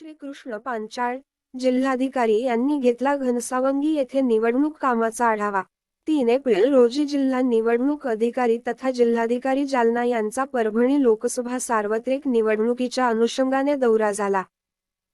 श्रीकृष्ण पांचाळ जिल्हाधिकारी यांनी घेतला घनसावंगी येथे निवडणूक कामाचा आढावा. तीन एप्रिल रोजी जिल्हा निवडणूक अधिकारी तथा जिल्हाधिकारी जालना यांचा परभणी लोकसभा सार्वत्रिक निवडणुकीच्या अनुषंगाने दौरा झाला.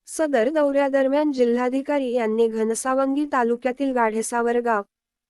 सदर दौऱ्यादरम्यान जिल्हाधिकारी यांनी घनसावंगी तालुक्यातील गाढेसावर गाव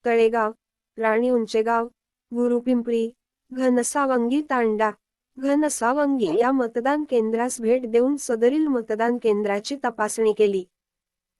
तळेगाव राणी उंचेगाव गुरुपिंपरी घनसावंगी तांडा घनसावंगी या मतदान केंद्रास भेट देऊन सदरील मतदान केंद्राची तपासणी केली.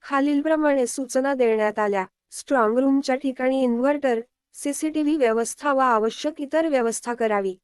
खालीलप्रमाणे सूचना देण्यात आल्या. स्ट्रॉंग रूमच्या ठिकाणी इन्व्हर्टर सीसीटीव्ही व्यवस्था व आवश्यक इतर व्यवस्था करावी.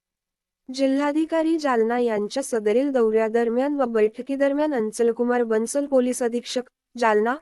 जिल्हाधिकारी जालना यांच्या सदरील दौऱ्यादरम्यान व बैठकीदरम्यान अंचलकुमार बन्सल पोलीस अधीक्षक जालना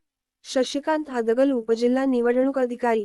शशिकांत हदगल उपजिल्हा निवडणूक अधिकारी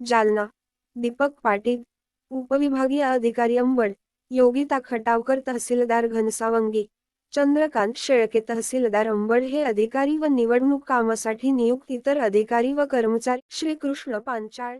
जालना दीपक पाटील उपविभागीय अधिकारी अंबड योगिता खटावकर तहसीलदार घनसावंगी चंद्रकांत शेळके तहसीलदार अंबड हे अधिकारी व निवडणूक कामासाठी नियुक्त इतर अधिकारी व कर्मचारी श्रीकृष्ण पांचाळ.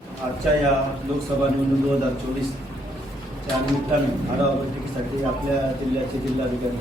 आजच्या या लोकसभा निवडणूक दोन हजार चोवीसच्या निमित्ताने आढावा बैठकीसाठी आपल्या जिल्ह्याचे जिल्हाधिकारी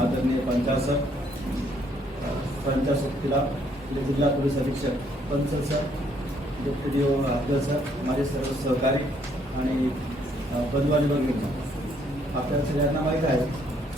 आदरणीय पंचाळ सर पंचाळ सोबतीला जिल्हा पोलीस अधीक्षक पंच sir deputy D O Abdal sir माझे सर्व सहकारी आणि अ, बंधू आणि भगिनी आपल्या सगळ्यांना माहीत आहे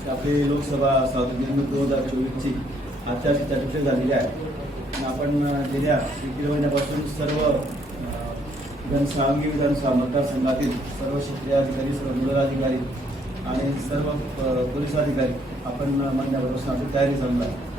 की आपली लोकसभा स्वातंत्र्य दोन हजार चोवीसची आचारसंहिता डिक्लेअर झालेली आहे. आपण गेल्या एक महिन्यापासून सर्व जनसांगी विधानसभा मतदारसंघातील सर्व क्षेत्रीय अधिकारी सर्व नोडल अधिकारी आणि सर्व पोलीस अधिकारी आपण महिन्यापासून आपली तयारी चालू आहे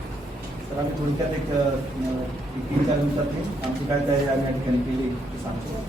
तर आम्ही थोडक्यात एक एक तीन चार दिवसात आमची काय तयारी आम्ही या ठिकाणी केली ते सांगतो.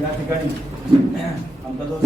या ठिकाणी आमचा जो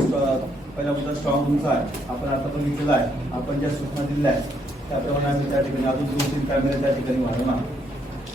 पहिला मुद्दा स्ट्रॉंग रूमचा आहे. आपण आता बघितलेला आहे. आपण ज्या सूचना दिल्या आहेत त्याप्रमाणे आम्ही त्या ठिकाणी अजून दोन तीन कॅमेरे त्या ठिकाणी वाढवणार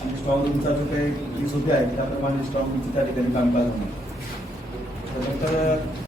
आणि स्ट्रॉंग रूमचा जो काही वीस होते आहे त्याप्रमाणे स्ट्रॉंग रूमची त्या ठिकाणी कामकाज होणार. त्यानंतर